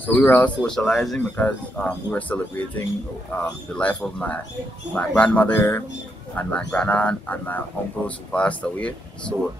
So we were all socializing because um, we were celebrating um, the life of my my grandmother and my grandaunt and my uncles who passed away. So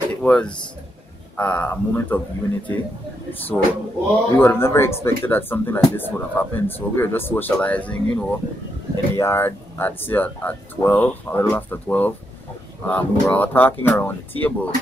it was uh, a moment of unity. So we would have never expected that something like this would have happened. So we were just socializing, you know, in the yard. I'd say at, at 12, a little after 12. Um, we were all talking around the table,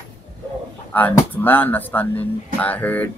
and to my understanding, I heard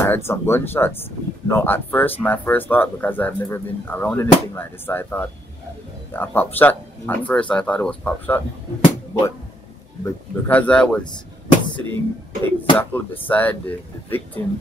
I heard some gunshots. No, at first, my first thought, because I've never been around anything like this, I thought a pop shot. Mm -hmm. At mm-hmm. first, I thought it was pop shot, but because I was sitting exactly beside the, the victim,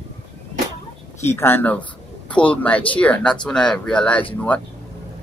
he kind of pulled my chair, and that's when I realized, you know what,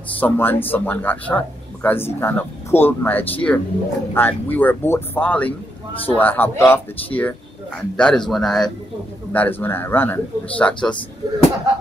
someone someone got shot because he kind of pulled my chair, and we were both falling, so I hopped off the chair, and that is when I that is when I ran, and the shot just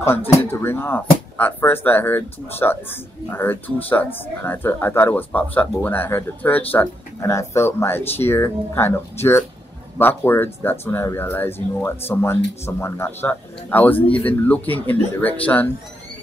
continued to ring off. At first, I heard two shots. I heard two shots, and I, th I thought it was pop shot. But when I heard the third shot, and I felt my chair kind of jerk backwards, that's when I realized, you know what, someone someone got shot. I wasn't even looking in the direction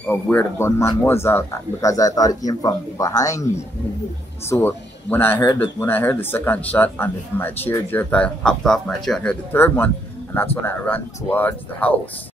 of where the gunman was uh, because I thought it came from behind me. So when I heard the when I heard the second shot and my chair jerked, I hopped off my chair and heard the third one, and that's when I ran towards the house.